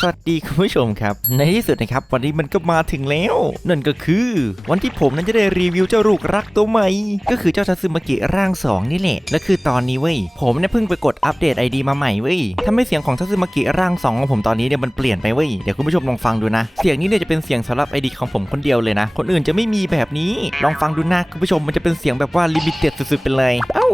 สวัสดีคุณผู้ชมครับ ในที่สุดนะครับ วันนี้มันก็มาถึงแล้ว นั่นก็คือ วันที่ผมนั้นจะได้รีวิวเจ้าลูกรักตัวใหม่ ก็คือเจ้าทัซึมากิร่าง 2 นี่แหละและคือตอนนี้เว้ยผมเนี่ยเพิ่งไปกดอัปเดต ID มาใหม่เว้ยทำให้เสียงของทัซึมากิร่าง 2 ของผมตอนนี้เนี่ยมันเปลี่ยนไปเว้ยเดี๋ยวคุณผู้ชมลองฟังดูนะ เสียงนี้เนี่ยจะเป็นเสียงสำหรับ ID ของผมคนเดียวเลยนะ คนอื่นจะไม่มีแบบนี้ลองฟังดูนะคุณผู้ชมมันจะเป็นเสียงแบบว่าลิมิเต็ดสุดๆไปเลยเอ้า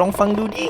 ลองฟังดูดิ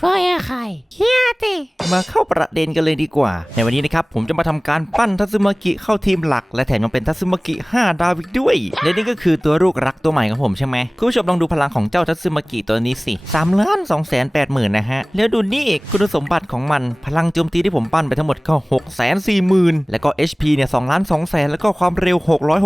ฟอยอะใครเฮียติมาเข้าประเด็นกันเลยดีกว่า ในวันนี้นะครับ ผมจะมาทำการปั้นทัซึมากิเข้าทีมหลัก และแถมยังเป็นทัซึมากิ 5 ดาวอีกด้วย และนี่ก็คือตัวลูกรักตัวใหม่ของผมใช่ไหมคุณผู้ชมลองดูพลังของเจ้าทัซึมากิตัวนี้สิ3ล้าน2แสน8หมื่นนะฮะ แล้วดูนี่คุณสมบัติของมัน พลังโจมตีที่ผมปั้นไปทั้งหมดก็6แสน4หมื่นแล้วก็ HP เนี่ย2ล้าน2แสนแล้วก็ความเร็ว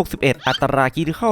661 อัตราคีที่เข้า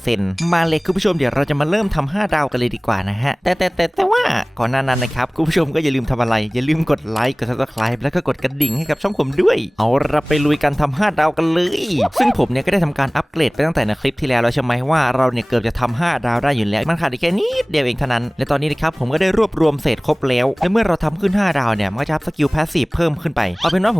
40%มาเลยคุณผู้ชมเดี๋ยวเราจะมาเริ่มทำ5ดาวกันเลยดีกว่านะฮะแต่แต่แต่แต่ว่าก่อนหน้านั้นนะครับคุณผู้ชมก็อย่าลืมทำอะไร อย่าลืมกดไลค์กด subscribe แล้วก็กดกระดิ่งให้กับช่องผมด้วย เอาเราไปลุยกันทำ5ดาวกันเลย ซึ่งผมเนี่ยก็ได้ทำการอัปเกรดไปตั้งแต่ในคลิปที่แล้วแล้วใช่ไหมว่าเราเนี่ยเกือบจะทำ5ดาวได้อยู่แล้ว มันขาดอีกแค่นิดเดียวเองเท่านั้น และตอนนี้นะครับผมก็ได้รวบรวมเศษครบแล้ว และเมื่อเราทำขึ้น 5 ดาวเนี่ยมันก็จะอัพสกิลพาสซีฟเพิ่มขึ้นไปเอาเป็นว่าผ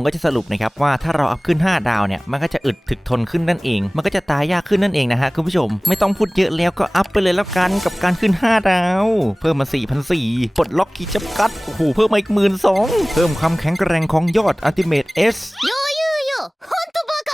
มก็จะสรุปนะครับว่าถ้าเราอัพขึ้น 5 ดาวเนี่ยมันก็จะอึดถึกทนขึ้นนั่นเอง มันก็จะตายยากขึ้นนั่นเองนะฮะคุณผู้ชมไม่ต้องพูดเยอะแล้วก็อัพไปเลยแล้วกันกับการขึ้น 5 ดาว เพิ่มมา4,400ปลดล็อกขีดจำกัดโอ้โหเพิ่มมาอีกหมื่นสองเพิ่มความแข็งแกร่งของยอดอัลติเมทเอส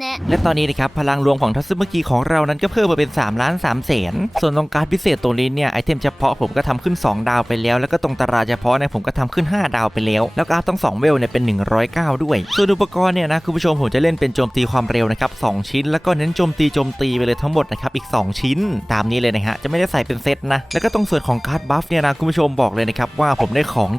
แนะและตอนนี้นะครับพลังรวมของทัศเมื่อกี้ของเรานั้นก็เพิ่มมาเป็น3ล้านสามแสนส่วนตรงการพิเศษตัวนี้เนี่ยไอเทมเฉพาะผมก็ทำขึ้น 2 ดาวไปแล้ว แล้วก็ตรงตาราเฉพาะเนี่ยผมก็ทำขึ้น 5 ดาวไปแล้ว แล้วก็ต้อทั้ง2เวลเนี่ยเป็น 109 ด้วย ส่วนอุปกรณ์เนี่ยนะคุณผู้ชมผมจะเล่นเป็นโจมตีความเร็วนะครับ2ชิ้น แล้วก็เน้นโจมตีโจมตีไปเลยทั้งหมดนะครับอีก 2 ชิ้น ตามนี้เลยนะฮะจะไม่ได้ใส่เป็นเซตนะแล้วก็ตรงส่วนของการ์ดบัฟเนี่ยนะคุณผู้ชมบอกเลยนะครับว่าผมได้ของ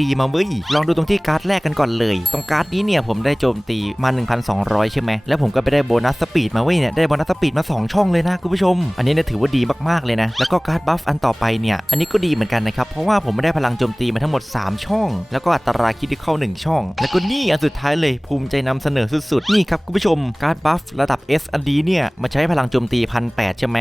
ดีมาเว้ยลองดูตรงที่การ์ดแรกกันก่อนเลย ตรงการ์ดนี้เนี่ยผมได้โจมตีมา 1200 ใช่ไหมแล้วผมก็ไปได้โบนัสสปีดมาเว้ยเนี่ยได้โบนัสสปีดมา 2 ช่องเลยนะคุณผู้ชม อันนี้เนี่ยถือว่าดีมากๆเลยนะ แล้วก็การ์ดบัฟอันต่อไปเนี่ย อันนี้ก็ดีเหมือนกันนะครับ เพราะว่าผมไม่ได้พลังโจมตีมาทั้งหมด 3 ช่อง แล้วก็อัตราคิดที่เข้า 1 ช่อง แล้วก็นี่อันสุดท้ายเลยภูมิใจนำเสนอสุดๆ นี่ครับคุณผู้ชมการ์ดบัฟระดับ S อันนี้เนี่ยมาใช้พลังโจมตีพันแใช่ไหม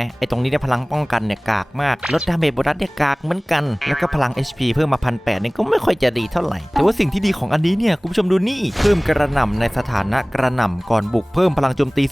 ไอตรงนี้เนี่ยพลังป้องกันเนี่ยกากมากลดดาเมจโบนัสเนี่ยกากเหมือนกัน แล้วก็พลัง HP เพิ่มมาพันแเนี่ยก็ไม่ค่อยจะดีเท่าไหร่แต่ว่าสิ่งที่ดีของอันนี้เนี่ยคุณผู้ชมดูนี่เพิ่มกระหน่ำในสถานะกระหน่ำก่อนบุกเพิ่มพลังโจมตี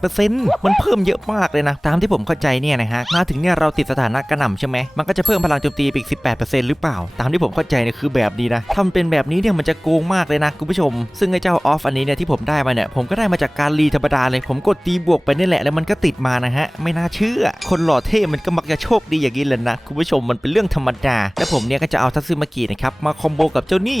18%มันเพิ่มเยอะมากเลยนะ ตามที่ผมเข้าใจเนี่ยนะฮะ มาถึงเนี่ยเราติดสถานะกระหน่ำใช่ไหม มันก็จะเพิ่มพลังโจมตีไปอีก 18%หรือเปล่า ตามที่ผมเข้าใจเนี่ยคือแบบนี้นะทำเป็นแบบนี้เนี่ยมันจะโกงมากเลยนะคุณผู้ชม ซึ่งไอ้เจ้าออฟอันนี้เนี่ยที่ผมได้มาเนี่ย ผมก็ได้มาจากการรีธรรมดาเลย ผมกดตีบวกไปนี่แหละ แล้วมันก็ติดมานะฮะ ไม่น่าเชื่อ คนหล่อเท่มันก็มักจะโชคดีอย่างนี้แหละนะคุณผู้ชมมันเป็นเรื่องธรรมดา และผมเนี่ยก็จะเอาทัตซึมากินะครับมาคอมโบกับเจ้านี่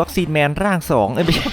วัคซีนแมนร่างสองเอ้ยไม่ใช่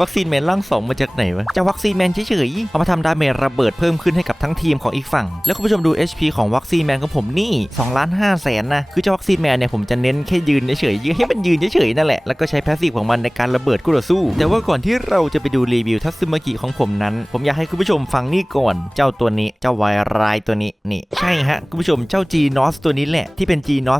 วัคซีนแมนร่างสองมาจากไหนวะจะวัคซีนแมนเฉยๆเอามาทำดาเมจระเบิดเพิ่มขึ้นให้กับทั้งทีมของอีกฝั่ง แล้วคุณผู้ชมดู HP ของวัคซีนแมนของผมนี่2ล้าน5แสนนะคือเจ้าวัคซีนแมนเนี่ยผมจะเน้นแค่ยืนเฉยๆยืนให้มันยืนเฉยๆนั่นแหละแล้วก็ใช้แพสซีฟของมันในการระเบิดคู่ต่อสู้ แต่ว่าก่อนที่เราจะไปดูรีวิวทัตซึมกิของผมนั้น ผมอยากให้คุณผู้ชมฟังนี่ก่อน เจ้าตัวนี้เจ้าวายรายตัวนี้นี่ใช่ฮะคุณผู้ชมเจ้า G n o s ตัวนี้แหละที่เป็น G n o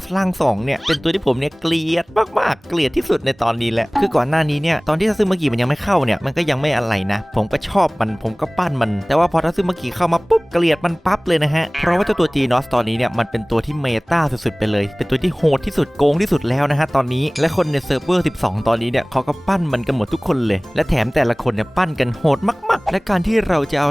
s ร่าง2เนี่ยเป็นตัวที่ผมเนี่ยเกลียดมากๆเกลียดที่สุดในตอนนี้แหละคือก่อนหน้านี้เนี่ยตอนที่ทัตซึมกิมันยังไม่เข้าเนี่ยมันก็ยังไม่อะไรนะ ผมก็ชอบมันผมก็ปั้นมัน แต่ว่าพอทัซึมากิเข้ามาปุ๊บเกลียดมันปั๊บเลยนะฮะ เพราะว่าเจ้าตัว G n o s ตอนนี้เนี่ยมันเป็นตัวที่เมตาสุดๆไปเลย เป็นตัวที่โหดที่สุดโกงที่สุดแล้วนะฮะตอนนี้และคนในเซิร์ฟเวอร์ 12 ตอนนี้เนี่ยเขาก็ปั้นมันกันหมดทุกคนเลย และแถมแต่ละคนเนี่ยปั้นกันโหดมากๆ และการที่เราจะเอา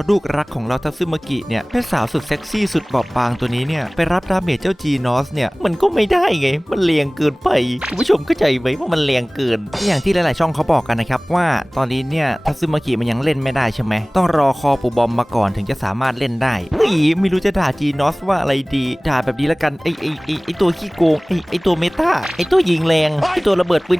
ลูกรักของเราทัซึมากิเนี่ยแม่สาวสุดเซ็กซี่สุดบอบบางตัวนี้เนี่ยไปรับดาเมจเจ้า G n o s เนี่ยมันก็ไม่ได้ไง มันเลียงเกินไปคุณผู้ชมเข้าใจไหมว่ามันเลียงเกินอย่างที่หลายๆช่องเขาบอกกันนะครับว่าตอนอนนี้เนี่ยทัซึมากิมันยังเล่นไม่ได้ใช่ไหมต้องรอคอปูบอมมาก่อนถึงจะสามารถเล่นได้เฮ้ยไม่รู้จะด่า G n o s ว่าอะไรดี ด่าแบบนี้ละกันไอไอไอไอตัวขี้โกงไอไอตัวเมตาไอตัวยิงแรงไอตัวระเบิดปืน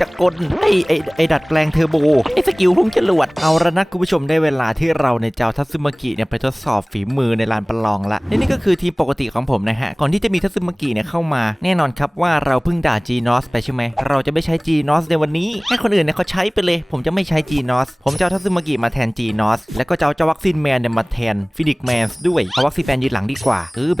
จักรกลไอไอไอดัดแปลงเทอร์โบไอสกิลพุ่งจรวดเอาละนะคุณผู้ชมได้เวลาที่เราในเจ้าทัซึมากิเนี่ยไปทดสอบฝีมือในลานประลองละและนี่ก็คือทีมปกติของผมนะฮะก่อนที่จะมีทัซึมากิเนี่ยเข้ามา แน่นอนครับว่าเราเพิ่งด่า G n o s ไปใช่ไหมเราจะไม่ใช้ G n o s ในวันนี้ให้คนอื่นเนี่ยเขาใช้ไปเลย ผมจะไม่ใช้ G n o s ผมจะเอาทัตซึมากิมาแทน G n o s แล้วก็จะเอาเจ้าวัคซีนแมนเนี่ยมาแทนฟินิกแมนด้วยเอาวัคซีนแมนยืนหลังดีกว่าเออแ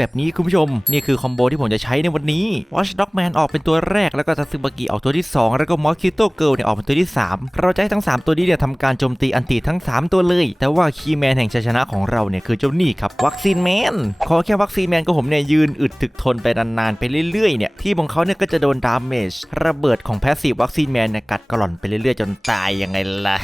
บบนี้คุณผู้ชม นี่คือคอมโบที่ผมจะใช้ในวันนี้ Watch Dog Man ออกเป็นตัวแรกแล้วก็ทัตซึมากิออกตัวที่ 2 แล้วก็มอสคิโตเกิลเนี่ยออกเป็นตัวที่ 3 เราจะให้ทั้ง 3 ตัวนี้เนี่ยทำการโจมตีอันติทั้ง 3 ตัวเลย แต่ว่าคีแมนแห่งชัยชนะของเราเนี่ยคือเจ้านี่ครับวัคซีนแมนขอแค่วัคซีนแมนก็ผมเนี่ยยืนอึดถึกทนไปนานๆไปเรื่อยๆเนี่ยที่ของเขาเนี่ยก็จะโดนดาเมจระเบิดของแพสซีฟวัคซีนแมนเนี่ยกัดกร่อนไปเรื่อยๆจนตายยังไงล่ะ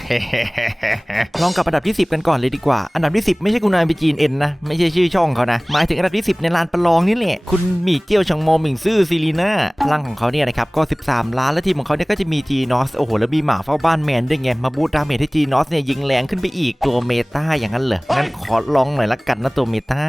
ลองกับอันดับที่ 10 กันก่อนเลยดีกว่า อันดับที่ 10 ไม่ใช่คุณนายไปจีนเอ็นนะ ไม่ใช่ชื่อช่องเขานะ หมายถึงอันดับที่ 10 ในลานประลองนี่แหละ คุณหมี่เจี้ยวชังโมหมิงซื่อซีรีน่าพลังของเขาเนี่ยนะครับ ก็ 13 ล้าน และทีมของเขาเนี่ยก็จะมีจีนอส โอ้โห แล้วมีหมาเฝ้าบ้านแมนด้วยไง มาบูตดาเมจให้จีนอสเนี่ยยิงแรงขึ้นไปอีก ตัวเมตาอย่างนั้นเหรอ งั้นขอลองหน่อยละกันนะตัวเมตา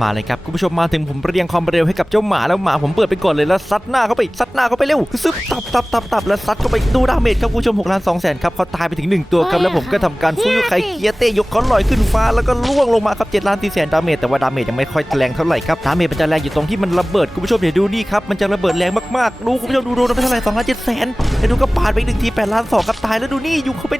มาเลยครับคุณผู้ชมมาถึงผมเรียงความเร็วให้กับเจ้าหมาแล้วหมาผมเปิดไปก่อนเลยแล้วซัดหน้าเข้าไปซัดหน้าเข้าไปเร็วซึบตับตับตับตับแล้วซัดเข้าไปดูดาเมจครับคุณผู้ชม6ล้าน2แสนครับเขาตายไปถึง 1 ตัวครับ แล้วผมก็ทำการฟูยุไคเกียเตยกเขาลอยขึ้นฟ้าแล้วก็ล่วงลงมาครับ7ล้าน4แสนดาเมจแต่ว่าดาเมจยังไม่ค่อยแรงเท่าไหร่ครับดาเมจมันจะแรงอยู่ตรงที่มันระเบิดคุณผู้ชมเดี๋ยวดูนี่ครับมันจะระเบิดแรงมากๆดูคุณผู้ชมดูโดนไปเท่าไหร่2ล้าน7แสนแล้วดูก็ปาดไปอีกหนึ่งที8ล้าน2ครับตายแล้วดูนี่ยุงเขาไม่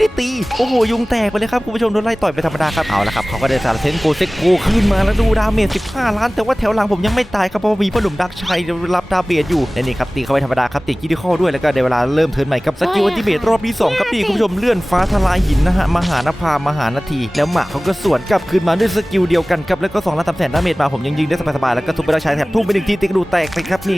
ได้ตีโอ้โหยุงแตกไปเลยครับคุณผู้ชมโดนไล่ต่อยไปธรรมดาครับเอาละครับเขาก็ได้สารเซนโกเซกโกขึ้นมาแล้วดูดาเมจ15 ล้าน แต่ว่าแถวหลังผมยังไม่ตายครับเพราะว่ามีพ่อหนุ่มดักชัยรับดาเมจอยู่และนี่ครับตีเข้าไปธรรมดาครับตีคิดข้อด้วยแล้วก็ในเวลาเริ่มเทิร์นใหม่ครับสกิลอันติเมตรอบที่สองครับนี่คุณผู้ชมเลื่อนฟ้าทลายหินนะฮะมหานภามหานาที แล้วหมาเขาก็สวนกลับคืนมาด้วยสกิลเดียวกันครับแล้วก็2ล้านสามแสนดาเมจมาผมยังยิงได้สบายๆแล้วก็ทุบไปได้ใช้แถบทุ่มไปหนึ่งทีตีกดูแตกไปครับนี่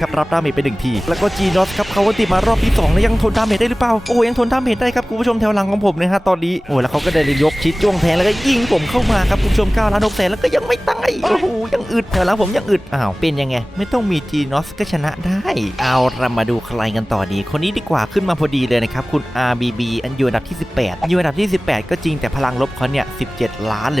ครับรับดาเมจไปหนึ่งที แล้วก็จีนอสครับเขาก็ตีมารอบที่สองแล้วยังทนดาเมจได้หรือเปล่าโอ้ยังทนดาเมจได้ครับคุณผู้ชมแถวหลังของผมนะฮะตอนนี้โอ้แล้วเขาก็ได้ยกชิดจ้วงแทงแล้วก็ยิงผมเข้ามาครับคุณผู้ชม9ล้าน6แสนแล้วก็ยังไม่ตายโอ้โหยังอึดแถวหลังผมยังอึดอ้าวเป็นยังไง ไม่ต้องมีจีนอสก็ชนะได้ เอาเรามาดูใครกันต่อดี คนนี้ดีกว่าขึ้นมาพอดีเลยนะครับคุณ RBB อันอยู่อันดับที่18 อยู่อันดับที่ 18 ก็จริงแต่พลังลบเขาเนี่ย 17 ล้านเล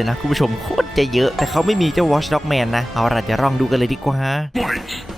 ยนะคุณผู้ชมโคตรจะเยอะ แต่เขาไม่มีเจ้า Watchdog Man นะ เอาเราจะลองดูกันเลยดีกว่า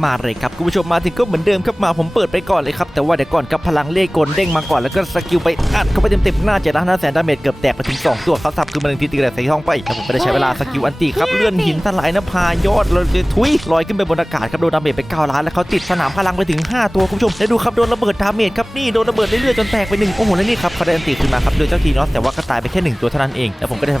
มาเลยครับคุณผู้ชมมาถึงก็เหมือนเดิมครับมาผมเปิดไปก่อนเลยครับ แต่ว่าเดี๋ยวก่อนครับพลังเลขกลเด้งมาก่อนแล้วก็สกิลไปอัดเข้าไปเต็มๆหน้าเจ็ดล้านห้าแสนดาเมจเกือบแตกไปถึง 2 ตัวเขาสับคือมันหนึ่งทีตีกระใส่ท้องไปแล้วผมก็ได้ใช้เวลาสกิลอันตีครับเลื่อนหินทลายน้ำพายอดเลยทุยลอยขึ้นไปบนอากาศครับโดนดาเมจไป9ล้านแล้วเขาติดสนามพลังไปถึง 5 ตัวคุณผู้ชมแล้วดูครับโดนระเบิดดาเมจครับนี่โดนระเบิดเรื่อยๆจนแตกไปหนึ่งโอ้โหแล้วนี่ครับเขาได้อันตีขึ้นมาครับโดยเจ้าทีนอสแต่ว่าก็ตายไปแค่หนึ่งตัวเท่านั้นเองแล้วผมก็ได้ท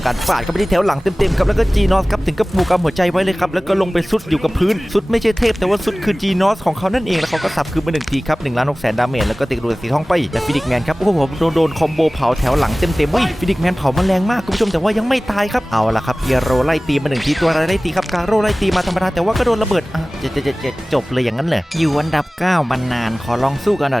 ำการฟาดเข้าไปที่แถวหลังเต็มๆครับแล้วก็จีนอสครับถึงกับปูกำหัวใจไว้เลยครับแล้วก็ลงไปซุดอยู่กับพื้นซุดไม่ใช่เทพแต่ว่าซุดคือจีนอสของเขานั่นเองแล้วเขาก็สับคืนมาหนึ่งทีครับหนึ่งล้านหกแสนดาเมจแล้วก็ติดรูดสีทองไปแต่ฟินิกแมนครับโอ้โหโดนโดนคอมโบเผาแถวหลังเต็มๆวิฟินิกแมนเผามันแรงมากคุณผู้ชมแต่ว่ายังไม่ตายครับเอาละครับเปียโรไล่ตีมาหนึ่งทีตัวอะไรไล่ตีครับการโรไล่ตีมาธรรมดาแต่ว่าก็โดนระเบิดอะจะจะจะจะจบเลยอย่างนั้นเลยอยู่อันดับ9บรรนานขอลองสู้กับอันดั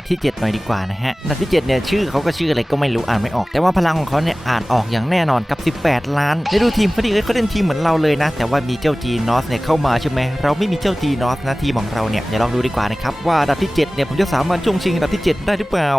บที่ 7 หน่อยดีกว่านะฮะอันดับที่7เนี่ยชื่อเขาก็ชื่ออะไรก็ไม่รู้อ่านไม่ออก แต่ว่าพลังของเขาเนี่ยอ่านออกอย่างแน่นอนกับ 18 ล้านได้ดูทีมเขาดิเอ้ยเขาเล่นทีมเหมือนเราเลยนะ แต่ว่ามีเจ้าจีนอสเนี่ยเข้ามาใช่ไหมเราไม่มีเจ้าจีนอสนะทีมของเราเนี่ยเดี๋ยวลองดูดีกว่านะครับว่าอันดับที่7เนี่ยผมจะสามารถช่วงชิงอันดับที่ 7 ได้หรือเปล่า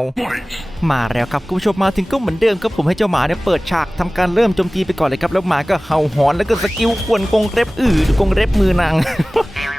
มาแล้วครับคุณผู้ชมมาถึงก็เหมือนเดิมครับผมให้เจ้าหมาเนี่ยเปิดฉากทำการเริ่มโจมตีไปก่อนเลยครับแล้วหมาก็เห่าหอนแล้วก็สกิลขวนกรงเล็บอื่หรือกรงเล็บมือนาง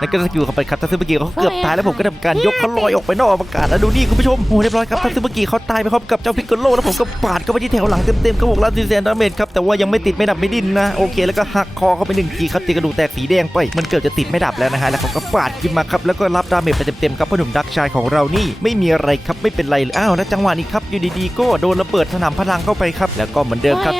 แล้วก็สกิลเข้าไปครับทัศน์เมื่อกี้เขาเกือบตายแล้วผมก็ทำการยกเขาลอยออกไปนอกอากาศแล้วดูนี่คุณผู้ชมโอ้เรียบร้อยครับทัศน์เมื่อกี้เขาตายไปพร้อมกับเจ้าพิกโกโลแล้วผมก็ปาดเข้าไปที่แถวหลังเต็มๆก็บอกล้านซีแซนดาเมจครับแต่ว่ายังไม่ติดไม่ดับไม่ดิ้นนะโอเคแล้วก็หักคอเข้าไปหนึ่งทีครับตีกระดูกแตกสีแดงไปมันเกือบจะติดไม่ดับแล้วนะฮะแล้วเขาก็ปาดขึ้นมาครับแล้วก็รับดาเมจไปเต็มๆครับพ่อหนุ่มดักชายของเรานี่ไม่มีอะไรครับไม่เป็นไรเลยอ้าวแล้วจังหวะนี้ครับอยู่ดีๆก็โดนระเบิดสนามพลังเข้าไปครับแล้วก็เหมือนเดิมครับ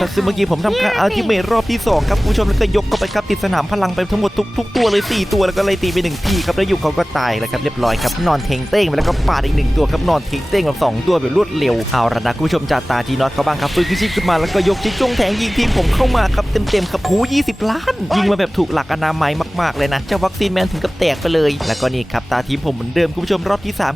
ทัศน์เมื่อกี้ผมทำการอัลติเมทรอบที่สองครับคุณผู้ชมแล้วก็ยกเข้าไปครับติดสนามพลังไปทั้งหมดทุกทุกตัวเลยสี่ตัวแล้วก็เลยตีไปหนึ่งทีครับแล้วอยู่เขาก็ตายแล้วครับเรียบร้อยครับนอนเทงเต้งไปแล้วก็ปาดอีกหนึ่งตัวครับนอนเทงเต้งกับสองตัวแบบรวดเร็วเอาละนะคุณผู้ชมจัดตาจีนอตเขาบ้างครับฟื้นขึ้นชีพขึ้นมาแล้วก็ยกชิงจ้วงแทงยิงทีมผมเข้ามาครับเต็มๆครับหู20 ล้าน ยิงมาแบบถูกหลักอนามัยมากๆเลยนะเจ้าวัคซีนแมนถึงกับแตกไปเลย แล้วก็นี่ครับตาทีมผมเหมือนเดิมคุณผู้ชมรอบที่สาม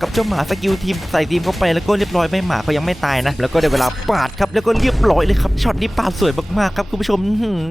กับเจ้าหมาสกิลทีมใส่ทีมเข้าไปแล้วก็เรียบร้อยไม่หมาเขายังไม่ตายนะแล้วก็ได้เวลาปาดครับแล้วก็เรียบร้อยเลยครับช็อตนี้ปาดสวยมากๆครับคุณผู้ชม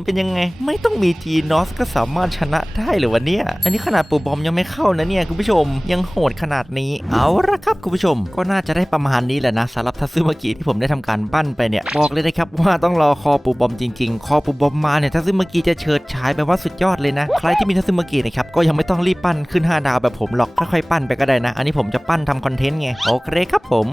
เป็นยังไง ไม่ต้องมีจีนอสก็สามารถชนะได้หรือวันเนี้ยอันนี้ขนาดปูบอมยังไม่เข้านะเนี่ยคุณผู้ชมยังโหดขนาดนี้เอาละครับคุณผู้ชม ก็น่าจะได้ประมาณนี้แหละนะสำหรับทัศมากิที่ผมได้ทำการปั้นไปเนี่ยบอกเลยนะครับว่าต้องรอคอปูบอมจริงๆ คอปูบอมมาเนี่ยทัศมากิจะเฉิดฉายแบบว่าสุดยอดเลยนะ ใครที่มีทัศมากินะครับก็ยังไม่ต้องรีบปั้นขึ้น 5 ดาวแบบผมหรอกค่อยๆปั้นไปก็ได้นะ อันนี้ผมจะปั้นทำคอนเทนต์ไงโอเคครับผม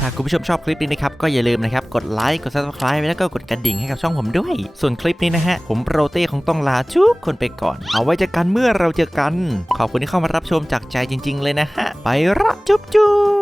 ถ้าคุณผู้ชมชอบคลิปนี้นะครับก็อย่าลืมนะครับกดไลค์กด subscribe แล้วก็กดกระดิ่งให้กับช่องผมด้วย ส่วนคลิปนี้นะฮะผมโปรเต้คงต้องลาทุกคนไปก่อน เอาไว้เจอกันเมื่อเราเจอกัน ขอบคุณที่เข้ามารับชมจากใจจริง ๆ เลยนะฮะไปละจุ๊บจุ๊บ